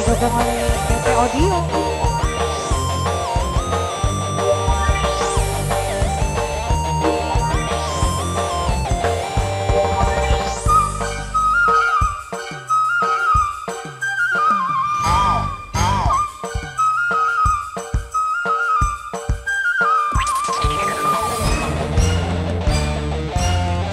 Dibabangan PT Audio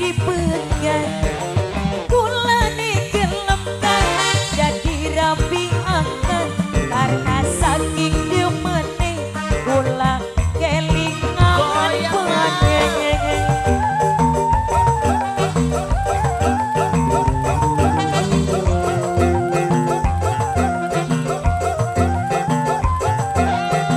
dipegangkan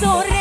sorre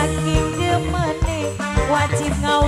saking gemene wajib ngaw